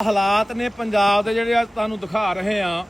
ਹਾਲਾਤ ਨੇ ਪੰਜਾਬ ਦੇ ਜਿਹੜੇ ਅੱਜ ਤੁਹਾਨੂੰ ਦਿਖਾ ਰਹੇ ਆ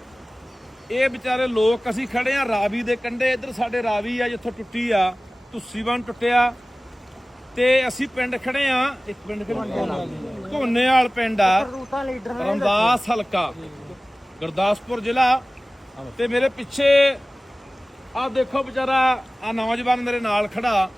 ਇਹ ਵਿਚਾਰੇ ਲੋਕ ਅਸੀਂ ਖੜੇ ਆ ਰਾਵੀ ਦੇ ਕੰਢੇ। ਇੱਧਰ ਸਾਡੇ ਰਾਵੀ ਆ, ਜਿੱਥੋਂ ਟੁੱਟੀ ਆ ਤੁੱਸੀ ਟੁੱਟਿਆ। ਤੇ ਅਸੀਂ ਪਿੰਡ ਖੜੇ ਆ ਇੱਕ ਪਿੰਡ ਕਿਹੜਾ ਘੋਨੇਵਾਲ ਪਿੰਡ ਆ, ਰਮਦਾਸ ਹਲਕਾ, ਗੁਰਦਾਸਪੁਰ ਜ਼ਿਲ੍ਹਾ। ਤੇ ਮੇਰੇ ਪਿੱਛੇ ਆ ਦੇਖੋ ਵਿਚਾਰਾ ਆ ਨੌਜਵਾਨ ਮੇਰੇ ਨਾਲ ਖੜਾ।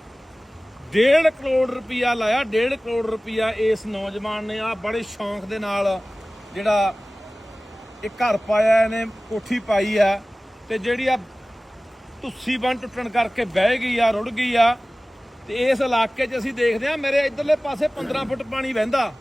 1.5 ਕਰੋੜ ਰੁਪਇਆ ਲਾਇਆ 1.5 ਕਰੋੜ ਰੁਪਇਆ ਇਸ ਨੌਜਵਾਨ ਨੇ। ਆ ਬੜੇ ਸ਼ੌਂਕ ਦੇ ਨਾਲ ਜਿਹੜਾ ਇਹ ਘਰ ਪਾਇਆ, ਇਹਨੇ ਕੋਠੀ ਪਾਈ ਆ ਤੇ ਜਿਹੜੀ ਆ ਤੁੱਸੀ ਬਣ ਟੁੱਟਣ ਕਰਕੇ ਬਹਿ ਗਈ ਆ, ਰੁੜ ਗਈ ਆ। ਤੇ ਇਸ ਇਲਾਕੇ 'ਚ ਅਸੀਂ ਦੇਖਦੇ ਆ ਮੇਰੇ ਇਧਰਲੇ ਪਾਸੇ 15 ਫੁੱਟ ਪਾਣੀ ਵਹਿੰਦਾ।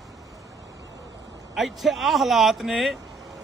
ਇੱਥੇ ਆ ਹਾਲਾਤ ਨੇ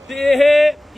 ਤੇ ਇਹ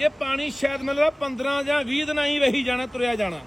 ਇਹ ਪਾਣੀ ਸ਼ਾਇਦ ਮਤਲਬ ਲੱਗਦਾ 15 ਜਾਂ 20 ਦਿਨਾਂ ਹੀ ਵਹੀ ਜਾਣਾ, ਤੁਰਿਆ ਜਾਣਾ।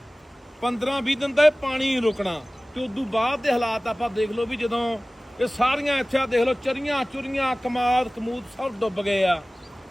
15 20 ਦਿਨ ਤਾਂ ਇਹ ਪਾਣੀ ਰੁਕਣਾ। ਤੇ ਉਦੋਂ ਬਾਅਦ ਦੇ ਹਾਲਾਤ ਆਪਾਂ ਦੇਖ ਲਓ ਵੀ ਜਦੋਂ ਇਹ ਸਾਰੀਆਂ ਇੱਥੇ ਆ ਦੇਖ ਲਓ ਚਰੀਆਂ ਚੁਰੀਆਂ ਕਮਾਦ ਕਮੂਦ ਸਭ ਡੁੱਬ ਗਏ ਆ।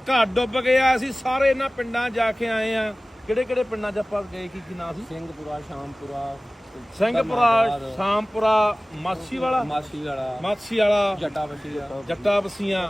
ਘਰ ਡੁੱਬ ਗਏ ਆ ਅਸੀਂ ਸਾਰੇ ਇਹਨਾਂ ਪਿੰਡਾਂ ਜਾ ਕੇ ਆਏ ਆ। ਕਿਹੜੇ ਕਿਹੜੇ ਪਿੰਡਾਂ 'ਚ ਆਪਾਂ ਗਏ ਕੀ ਕੀ ਨਾਂ ਸੀ? ਸਿੰਘਪੁਰਾ ਸ਼ਾਮਪੁਰਾ ਸਿੰਘਪੁਰਾ ਸ਼ਾਮਪੁਰਾ ਮਾਛੀ ਵਾਲਾ ਮਾਸੀ ਵਾਲਾ ਮਾਛੀ ਵਾਲਾ ਜੱਟਾ ਬਸੀ ਜੱਟਾ ਬਸੀਆਂ